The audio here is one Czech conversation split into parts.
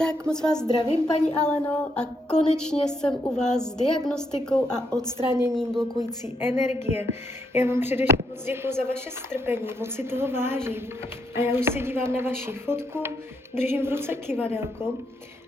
Tak moc vás zdravím, paní Aleno, a konečně jsem u vás s diagnostikou a odstraněním blokující energie. Já vám především moc děkuji za vaše strpení, moc si toho vážím. A já už se dívám na vaši fotku, držím v ruce kivadelko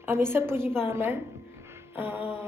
a my se podíváme, a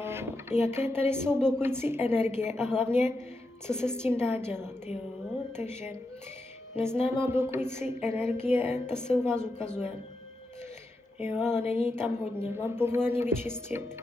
jaké tady jsou blokující energie a hlavně, co se s tím dá dělat. Jo? Takže neznámá blokující energie, ta se u vás ukazuje. Jo, ale není tam hodně. Mám povolení vyčistit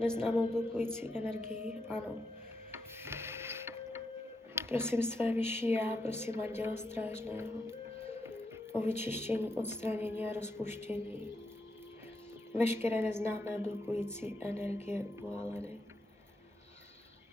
neznámou blokující energii, ano. Prosím své vyšší já, prosím Anděla Strážného o vyčištění, odstranění a rozpuštění veškeré neznámé blokující energie uvaleny.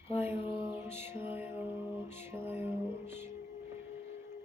Lajoš, lajoš, lajoš,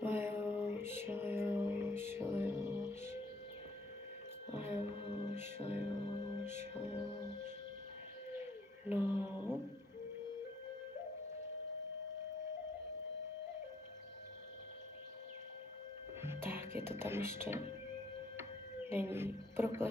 lajoš, lajoš,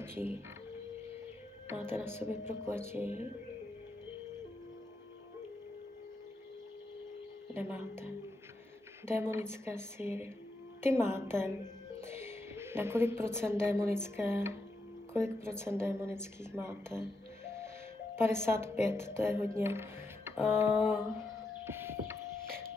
Prokletí. Máte na sobě prokletí? Nemáte. Démonické síly. Ty máte. Na kolik procent démonické, kolik procent démonických máte? 55, to je hodně. Uh,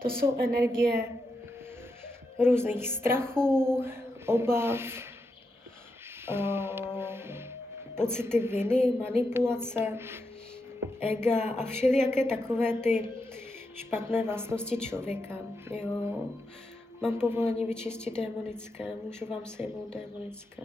to jsou energie různých strachů, obav, uh, pocity viny, manipulace, ega a všelijaké takové ty špatné vlastnosti člověka. Jo. Mám povolení vyčistit démonické, můžu vám sejmout démonické.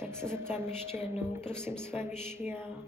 Tak se zeptám ještě jednou, prosím své vyšší já,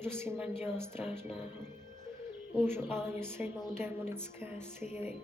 prosím anděla strážného, můžu ale sejmout démonické síly,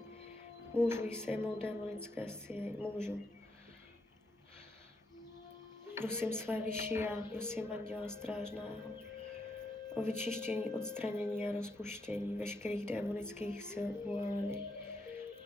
můžu jí sejmout démonické síly, můžu. Prosím své vyšší já, prosím anděla strážného o vyčištění, odstranění a rozpuštění veškerých démonických sil uvalených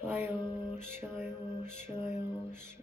Lajoš, lajoš, lajoš.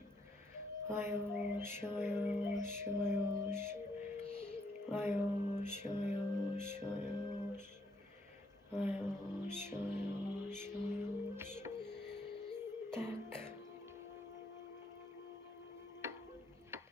Lajoš, lajoš, lajoš. Lajoš, lajoš, lajoš. Lajoš, lajoš, lajoš. Tak.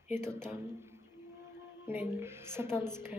Je to tam? Není. Satanské.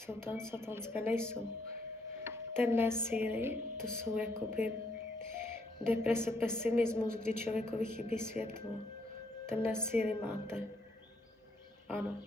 jsou tam satanské, nejsou. Temné síly, to jsou jakoby deprese, pesimismus, kdy člověkovi chybí světlo. Temné síly máte. Ano.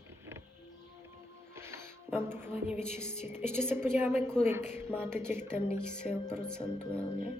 Mám povolení vyčistit. Ještě se podíváme, kolik máte těch temných sil procentuálně.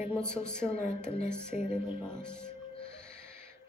Jak moc jsou silné temné síly ve vás.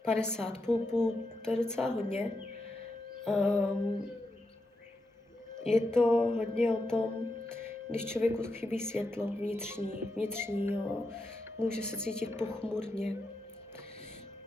50, půl, půl, to je docela hodně. Um, je to hodně o tom, když člověku chybí světlo vnitřní, vnitřní, jo, může se cítit pochmurně,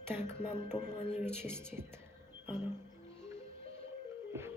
tak mám povolení vyčistit. Ano.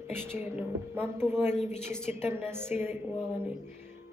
Ještě jednou. Mám povolení vyčistit temné síly uvaleny.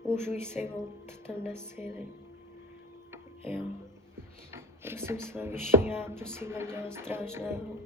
Můžu jí sejmout temné síly. Jo. Prosím své vyšší já, prosím Anděla Strážného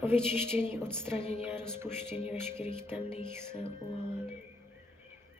o vyčištění, odstranění a rozpuštění veškerých temných sil uvalených.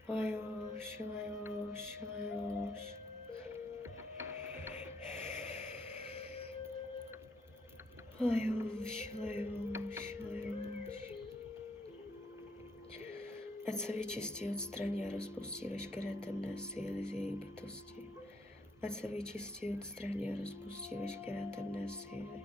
Lajoš, lajoš, lajoš. Lajoš, lajoš, lajoš. Ať se vyčistí, odstraní a rozpustí veškeré temné síly z její bytosti. Ať se vyčistí, odstraní a rozpustí veškeré temné síly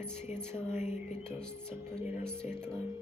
ať je celá její bytost zaplněná světlem.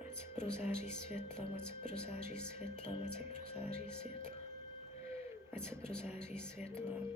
Ať se prozáří světlem, ať se prozáří světlem, ať se prozáří světlem. Ať se prozáří světlem.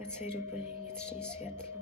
Ať se jí doplní vnitřní světlo.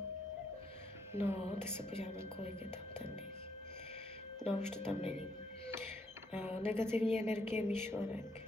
No, teď se podíváme, kolik je tam temných. No, už to tam není. Negativní energie myšlenek.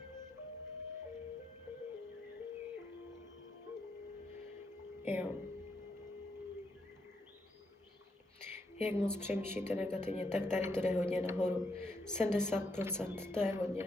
Jak moc přemýšlíte negativně, tak tady to jde hodně nahoru. 70%, to je hodně.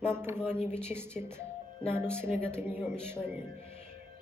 Mám povolení vyčistit nánosy negativního myšlení.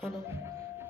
Ano,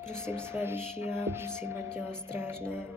Prosím své vyšší já, prosím Anděla Strážného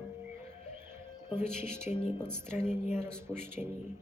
o vyčištění, odstranění a rozpuštění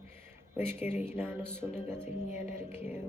veškerých nánosů negativní energie.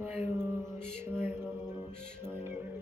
Lejoš, lejoš, lejoš.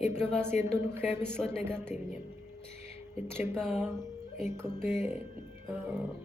Je pro vás jednoduché myslet negativně. Je třeba jakoby uh,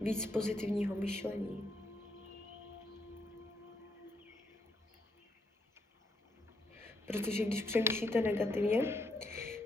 víc pozitivního myšlení. Protože když přemýšlíte negativně,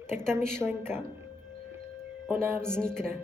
tak ta myšlenka, ona vznikne.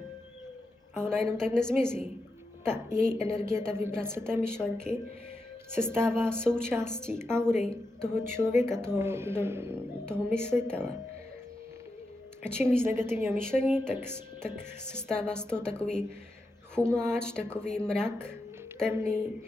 A ona jenom tak nezmizí. Ta její energie, ta vibrace té myšlenky se stává součástí aury toho člověka, toho, toho myslitele. A čím víc negativního myšlení, tak, tak se stává z toho takový chumláč, takový mrak temný,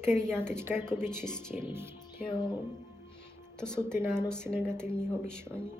který já teďka jakoby čistím. Jo. To jsou ty nánosy negativního myšlení.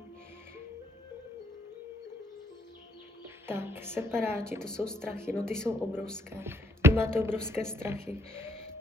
Tak, separáti, to jsou strachy, no ty jsou obrovské. Vy máte obrovské strachy.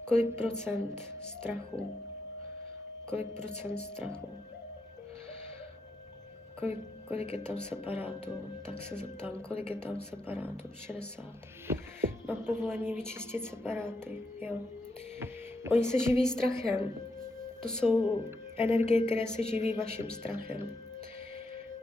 Kolik procent strachu? Kolik procent strachu? Kolik, kolik je tam separátů? Tak se zeptám, kolik je tam separátů? 60. Mám povolení vyčistit separáty, jo. Oni se živí strachem. To jsou energie, které se živí vaším strachem.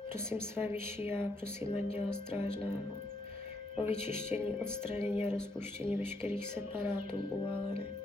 Prosím své vyšší a prosím Anděla Strážného o vyčištění, odstranění a rozpuštění veškerých separátů uválených.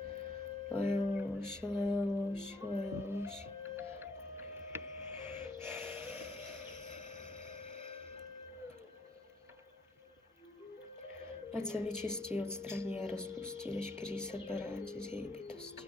Ať se vyčistí, odstraní a rozpustí veškerý separáti z její bytosti.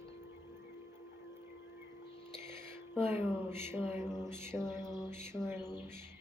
Lejoš, lejoš, lejoš, lejoš.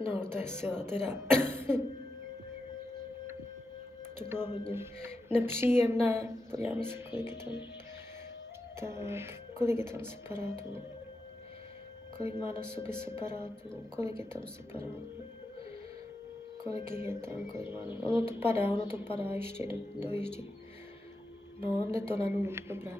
No, to je sila teda. to bylo hodně nepříjemné. Podíváme se, kolik je tam. Tak, kolik je tam separátů? Kolik má na sobě separátů? Kolik je tam separátů? Kolik je tam? Kolik má na... Ono to padá, ono to padá, ještě do, dojíždí. No, jde to na nulu, dobré.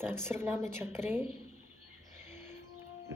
Tak srovnáme čakry.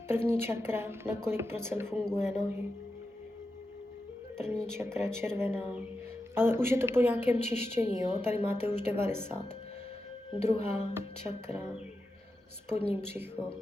První čakra, na kolik procent funguje nohy. První čakra červená, ale už je to po nějakém čištění, jo? Tady máte už 90. Druhá čakra, spodní břicho.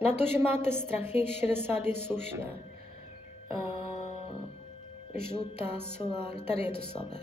Na to, že máte strachy, 60 je slušné. Uh, žlutá, solár, tady je to slabé.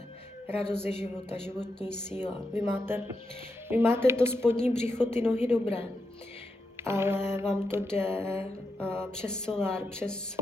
Radost ze života, životní síla. Vy máte, vy máte to spodní břicho, ty nohy dobré, ale vám to jde uh, přes solár, přes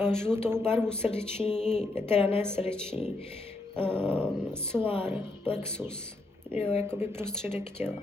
uh, žlutou barvu srdeční, teda ne srdeční, um, solár, plexus, jo, jakoby prostředek těla.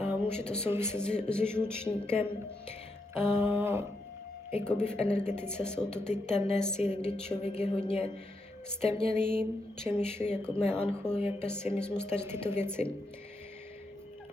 Uh, může to souviset s, s žlučníkem. Uh, jakoby v energetice jsou to ty temné síly, kdy člověk je hodně stemnělý, přemýšlí jako melancholie, pesimismus, tady tyto věci.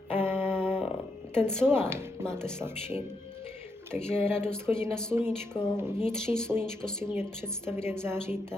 A ten solár máte slabší. Takže radost chodit na sluníčko, vnitřní sluníčko si umět představit, jak záříte.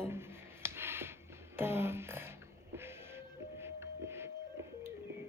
Tak.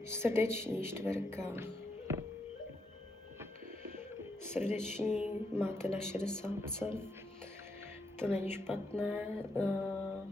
Srdeční čtverka. Srdeční máte na 60. To není špatné. Eh,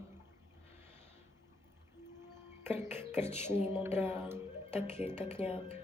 krk, krční, modrá, taky tak nějak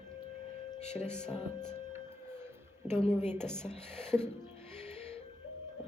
60. Domluvíte se.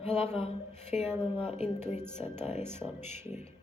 Hlava, fialová, intuice, ta je slabší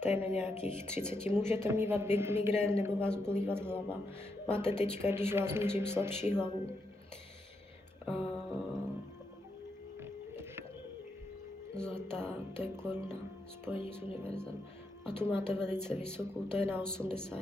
to je na nějakých 30. Můžete mývat migrén nebo vás bolívat hlava. Máte teďka, když vás měřím, slabší hlavu. Uh, zlatá, to je koruna, spojení s univerzem. A tu máte velice vysokou, to je na 80.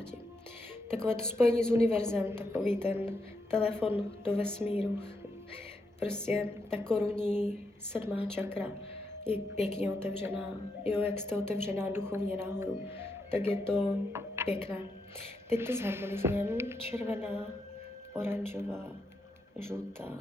Takové to spojení s univerzem, takový ten telefon do vesmíru. prostě ta korunní sedmá čakra je pěkně otevřená. Jo, jak jste otevřená duchovně nahoru, tak je to pěkné. Teď to zharmonizujeme. Červená, oranžová, žlutá,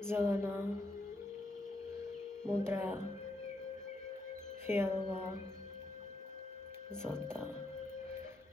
zelená, modrá, fialová, zlatá,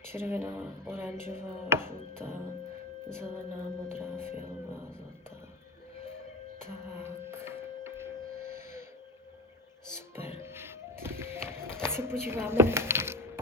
červená, oranžová, žlutá, zelená, modrá, podíváme,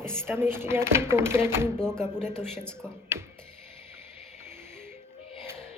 jestli tam je ještě nějaký konkrétní blok a bude to všecko.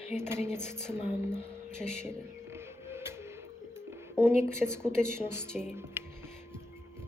Je tady něco, co mám řešit. Únik před skutečností.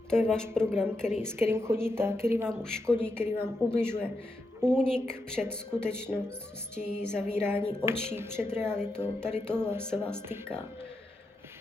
To je váš program, který, s kterým chodíte, který vám uškodí, který vám ubližuje. Únik před skutečností, zavírání očí před realitou. Tady tohle se vás týká.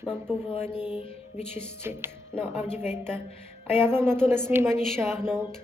Mám povolení vyčistit. No a dívejte. A já vám na to nesmím ani šáhnout.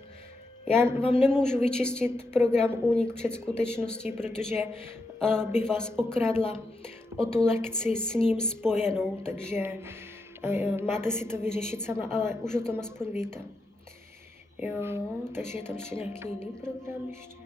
Já vám nemůžu vyčistit program Únik před skutečností, protože uh, bych vás okradla o tu lekci s ním spojenou, takže uh, máte si to vyřešit sama, ale už o tom aspoň víte. Jo, takže je tam ještě nějaký jiný program ještě?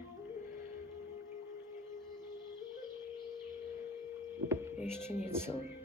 Ještě něco?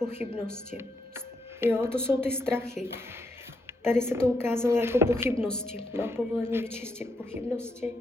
Pochybnosti. Jo, to jsou ty strachy. Tady se to ukázalo jako pochybnosti. Mám povolení vyčistit pochybnosti.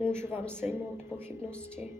Můžu vám sejmout pochybnosti.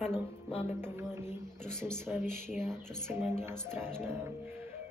Ano, máme povolení. Prosím své vyšší a prosím Anděla Strážného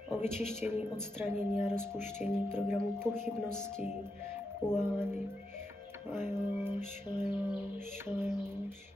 o vyčištění, odstranění a rozpuštění programu pochybností u Aleny. Ajoš, ajoš, ajoš.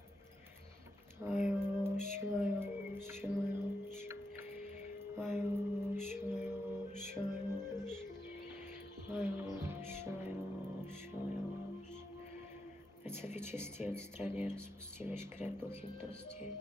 Ať se vyčistí, odstraní, rozpustí veškeré pochybnosti.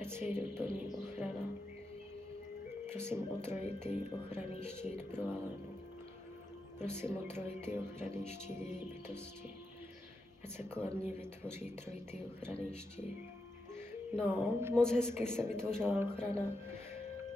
Ať se jí doplní ochrana. Prosím o trojitý ochranný štít pro Alenu. Prosím o trojitý ochranný štít její bytosti. Ať se kolem ní vytvoří trojitý ochranný štít. No, moc hezky se vytvořila ochrana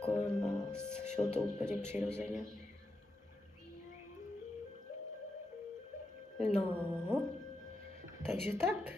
kolem vás. Šlo to úplně přirozeně. No, takže tak.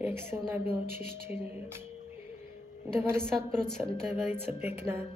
Jak silné bylo čištění. 90%, to je velice pěkné.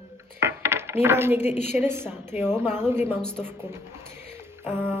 Mívám někdy i 60, jo, málo kdy mám stovku. A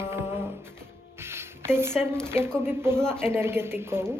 teď jsem jakoby pohla energetikou,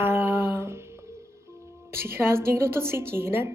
a přichází, někdo to cítí hned,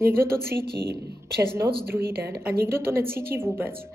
někdo to cítí přes noc, druhý den a někdo to necítí vůbec.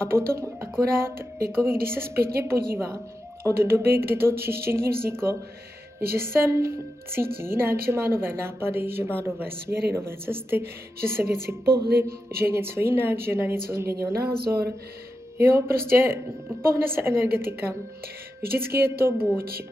A potom akorát, jako když se zpětně podívá od doby, kdy to čištění vzniklo, že jsem cítí jinak, že má nové nápady, že má nové směry, nové cesty, že se věci pohly, že je něco jinak, že na něco změnil názor, Jo, prostě pohne se energetika. Vždycky je to buď uh,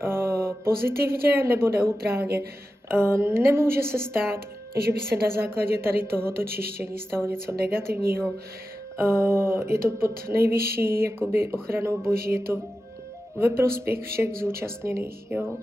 pozitivně nebo neutrálně. Uh, nemůže se stát, že by se na základě tady tohoto čištění stalo něco negativního. Uh, je to pod nejvyšší jakoby ochranou boží, je to ve prospěch všech zúčastněných, jo.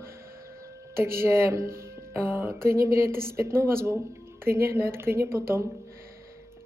Takže uh, klidně mi dejte zpětnou vazbu, klidně hned, klidně potom.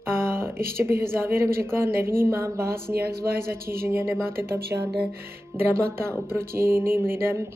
A ještě bych závěrem řekla, nevnímám vás nějak zvlášť zatíženě, nemáte tam žádné dramata oproti jiným lidem.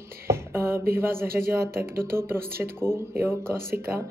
Bych vás zařadila tak do toho prostředku, jo, klasika.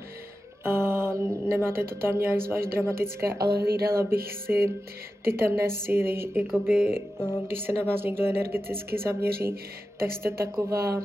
Uh, nemáte to tam nějak zvlášť dramatické, ale hlídala bych si ty temné síly, jakoby, když se na vás někdo energeticky zaměří, tak jste taková uh,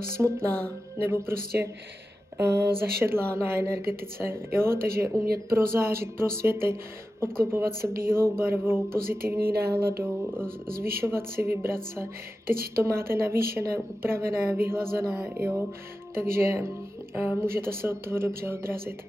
smutná, nebo prostě uh, uh, zašedlá na energetice, jo, takže umět prozářit, prosvětlit, obklopovat se bílou barvou, pozitivní náladou, zvyšovat si vibrace. Teď to máte navýšené, upravené, vyhlazené, jo, takže uh, můžete se od toho dobře odrazit.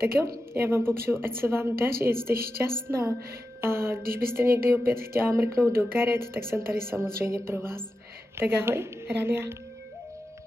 Tak jo, já vám popřeju, ať se vám daří, jste šťastná a když byste někdy opět chtěla mrknout do karet, tak jsem tady samozřejmě pro vás. Tak ahoj, Rania.